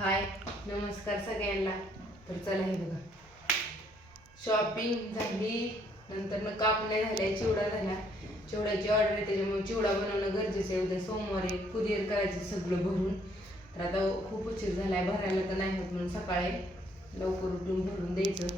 हाय नमस्कार सगळ्यांना. तर चला हे बघा. शॉपिंग झाली नंतर मग कापण्या झाल्या चिवडा झाला. चिवड्याची ऑर्डर आहे त्याच्यामुळे चिवडा बनवणं गरजेचं आहे. उद्या सोमवारी कुरिअर करायचं सगळं भरून. तर आता खूप उशीर झाला आहे भरायला तर नाही होत म्हणून सकाळी लवकर उठून भरून द्यायचं.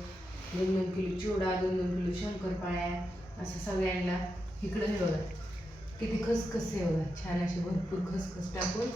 दोन दोन किलो चिवडा दोन दोन किलो शंकरपाळ्या असं सगळ्यांना इकडं हे बघा. किती खसखस आहे बघा. छान असे भरपूर खसखस टाकून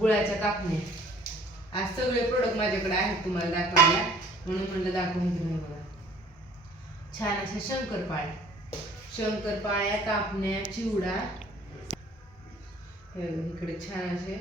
गुळाच्या कापण्या. आज सगळे प्रोडक्ट माझ्याकडे आहेत तुम्हाला दाखवायला म्हणून म्हणलं दाखवून तुम्ही बघा. छान अशा शंकरपाळ्या. शंकरपाळ्या कापण्या चिवडा. इकडे छान असे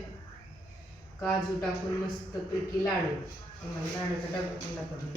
काजू टाकून मस्त पैकी लाडू. तुम्हाला लाडूचा डबा पण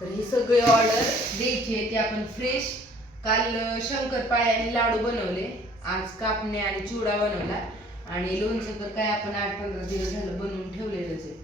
तर ही सगळी ऑर्डर द्यायची आहे ती आपण फ्रेश काल शंकरपाळ्या आणि लाडू बनवले. आज कापणे आणि चिवडा बनवला. आणि लोणचं तर काय आपण आठ पंधरा दिवस झालं बनवून ठेवलेलंच आहे.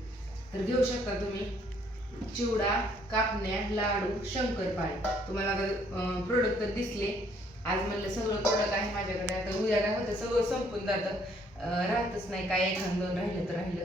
तर घेऊ शकता तुम्ही चिवडा कापण्या लाडू शंकरपाळे. तुम्हाला आता प्रोडक्ट तर दिसले. आज म्हणलं सगळं प्रोडक्ट आहे माझ्याकडे. आता उद्या काय होतं? सगळं संपून जातं. राहतच नाही. काय एखाद दोन राहिलं तर राहिलं.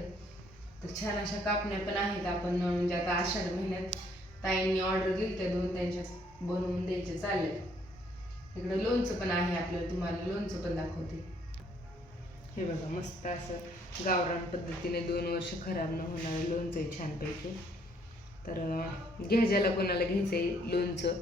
तर छान अशा कापण्या पण आहेत आपण म्हणजे आता आषाढ महिन्यात ताईंनी ऑर्डर दिली त्या दोन त्यांच्या बनवून द्यायचे चालले इकडं लोणचं पण आहे आपल्याला. तुम्हाला लोणचं पण दाखवते. हे बघा मस्त असं गावरान पद्धतीने दोन वर्ष खराब न होणारं लोणचं आहे छानपैकी. तर घ्यायच्याला कोणाला घ्यायचं आहे लोणचं.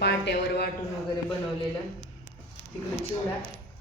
पाट्यावर वाटून वगैरे बनवलेलं. तिकडे चिवडा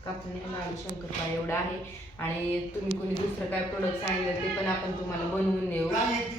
कापणे लाडू शंकरपाळ एवढा आहे. आणि तुम्ही कोणी दुसरं काय प्रोडक्ट सांगितलं ते पण आपण तुम्हाला बनवून देऊ.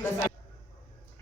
कसा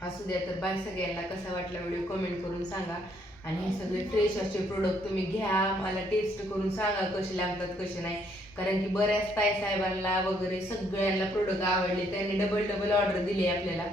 असू द्या तर बाय सगळ्यांना कसा वाटला व्हिडिओ कमेंट करून सांगा. आणि हे सगळे फ्रेश असे प्रोडक्ट तुम्ही घ्या मला टेस्ट करून सांगा कसे लागतात कसे नाही. कारण की बऱ्याच ताई साहेबांना वगैरे सगळ्यांना प्रोडक्ट आवडले त्यांनी डबल डबल ऑर्डर दिली आपल्याला.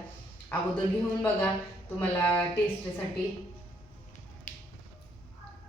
अगोदर घेऊन बघा तुम्हाला टेस्टसाठी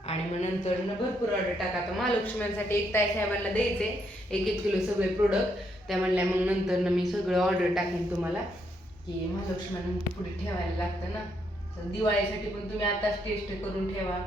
आणि मग नंतर भरपूर ऑर्डर टाका. तर महालक्ष्म्यांसाठी एक ताई साहेबांना द्यायचे एक एक किलो सगळे प्रोडक्ट त्या म्हणल्या मग नंतर मी सगळं ऑर्डर टाकेन तुम्हाला. की महालक्ष्म्यांना पुढे ठेवायला दिवाळीसाठी पण तुम्ही आताच टेस्ट करून ठेवा.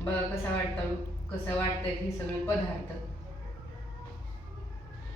बघा कसा वाटतं कसं वाटतंय हे सगळे पदार्थ.